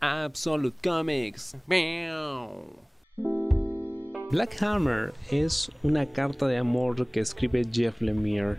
Absolute Comics. Black Hammer es una carta de amor que escribe Jeff Lemire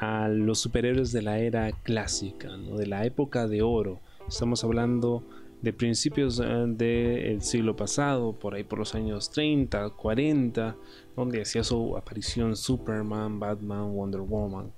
a los superhéroes de la era clásica, de la época de oro. Estamos hablando de principios eh, del siglo pasado, por ahí por los años 30, 40, donde hacía su aparición Superman, Batman, Wonder Woman.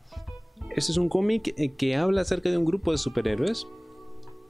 Este es un cómic eh, que habla acerca de un grupo de superhéroes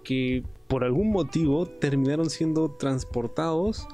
que por algún motivo terminaron siendo transportados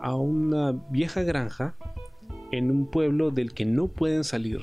a una vieja granja en un pueblo del que no pueden salir.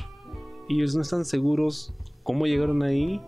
Ellos no están seguros cómo llegaron ahí,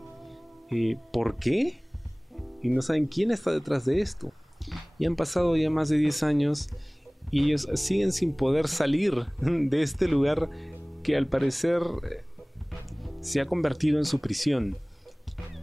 eh, por qué, y no saben quién está detrás de esto. Y han pasado ya más de 10 años y ellos siguen sin poder salir de este lugar que al parecer eh, se ha convertido en su prisión.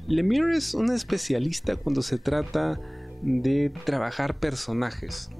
Lemire es un especialista cuando se trata de trabajar personajes.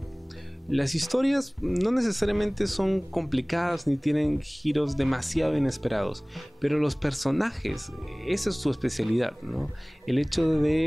Las historias no necesariamente son complicadas ni tienen giros demasiado inesperados, pero los personajes, esa es su especialidad, ¿no? El hecho de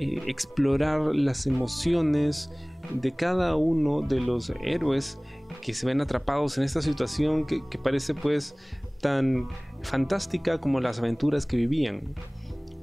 eh, explorar las emociones de cada uno de los héroes que se ven atrapados en esta situación que, que parece pues tan fantástica como las aventuras que vivían.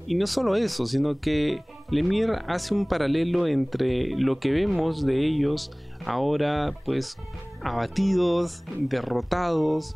Y no solo eso, sino que Lemire hace un paralelo entre lo que vemos de ellos ahora pues abatidos, derrotados,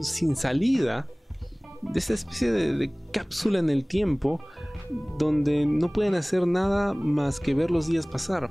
sin salida, de esta especie de, cápsula en el tiempo donde no pueden hacer nada más que ver los días pasar.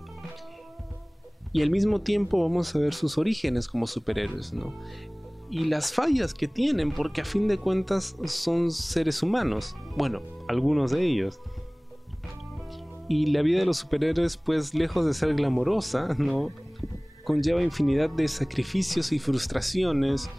Y al mismo tiempo vamos a ver sus orígenes como superhéroes, ¿no? Y las fallas que tienen, porque a fin de cuentas son seres humanos. Bueno, algunos de ellos. Y la vida de los superhéroes, pues lejos de ser glamorosa, ¿no? Conlleva infinidad de sacrificios y frustraciones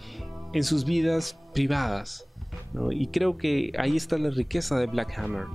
en sus vidas privadas. Y creo que ahí está la riqueza de Black Hammer.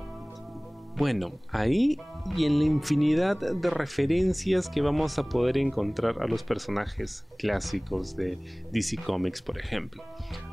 Bueno, ahí y en la infinidad de referencias que vamos a poder encontrar a los personajes clásicos de DC Comics, por ejemplo.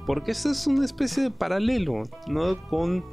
Porque esto es una especie de paralelo, ¿no? Con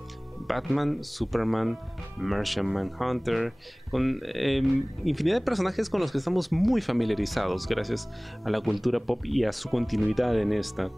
Batman, Superman, Martian Manhunter, con em, infinidad de personajes con los que estamos muy familiarizados gracias a la cultura pop y a su continuidad en esta.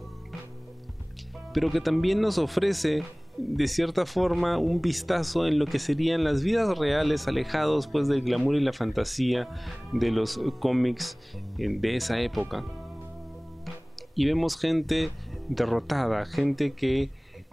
Pero que también nos ofrece de cierta forma un vistazo en lo que serían las vidas reales alejados pues del glamour y la fantasía de los cómics eh, de esa época. Y vemos gente derrotada gente que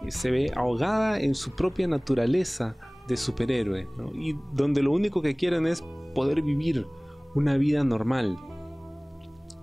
se ve ahogada en su propia naturaleza de superhéroe y donde lo único que quieren es poder vivir una vida normal.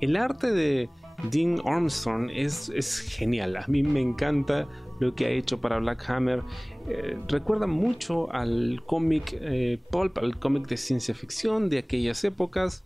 El arte de Dean Armstrong es, es genial a mí me encanta lo que ha hecho para Black Hammer. Eh, recuerda mucho al cómic eh, pulp, al cómic de ciencia ficción de aquellas épocas.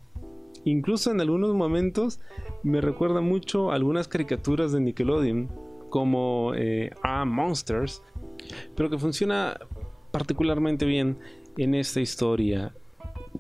Incluso en algunos momentos me recuerda mucho algunas caricaturas de Nickelodeon, como eh, A Monsters, pero que funciona particularmente bien en esta historia.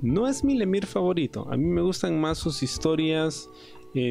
No es mi Lemir favorito, a mí me gustan más sus historias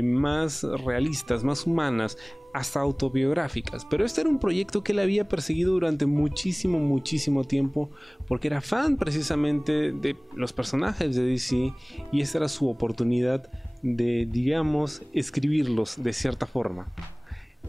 más realistas, más humanas hasta autobiográficas, pero este era un proyecto que él había perseguido durante muchísimo, muchísimo tiempo, porque era fan precisamente de los personajes de DC y esta era su oportunidad de, digamos, escribirlos de cierta forma.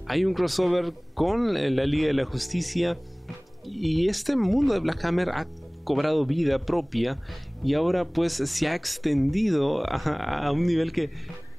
Hay un crossover con la Liga de la Justicia y este mundo de Black Hammer ha cobrado vida propia y ahora pues se ha extendido a un nivel que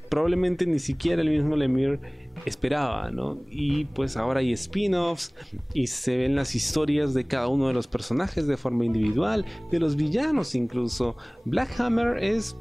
probablemente ni siquiera el mismo Lemire esperaba, ¿no? Y pues ahora hay spin-offs y se ven las historias de cada uno de los personajes de forma individual, de los villanos incluso. Black Hammer es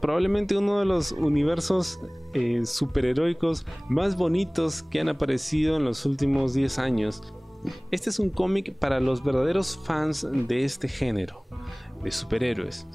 probablemente uno de los universos eh, superheroicos más bonitos que han aparecido en los últimos 10 años. Este es un cómic para los verdaderos fans de este género, de superhéroes.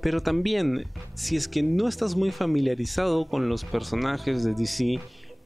Pero también, si es que no estás muy familiarizado con los personajes de DC,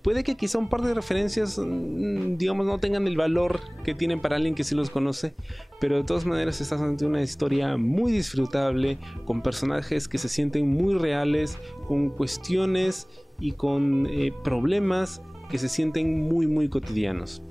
puede que quizá un par de referencias, mm, digamos, no tengan el valor que tienen para alguien que sí los conoce, pero de todas maneras estás ante una historia muy disfrutable, con personajes que se sienten muy reales, con cuestiones y con eh, problemas que se sienten muy, muy cotidianos.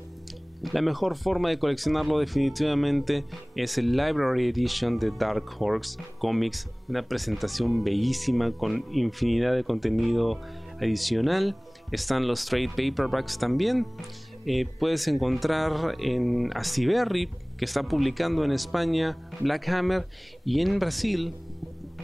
La mejor forma de coleccionarlo definitivamente es el Library Edition de Dark Horse Comics, una presentación bellísima con infinidad de contenido adicional. Están los trade paperbacks también. Eh, puedes encontrar en Astiberri, que está publicando en España Black Hammer, y en Brasil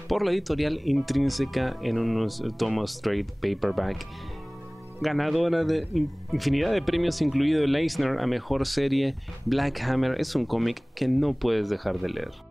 por la editorial Intrínseca en unos tomos trade paperback ganadora de infinidad de premios, incluido el Eisner a mejor serie, Black Hammer es un cómic que no puedes dejar de leer.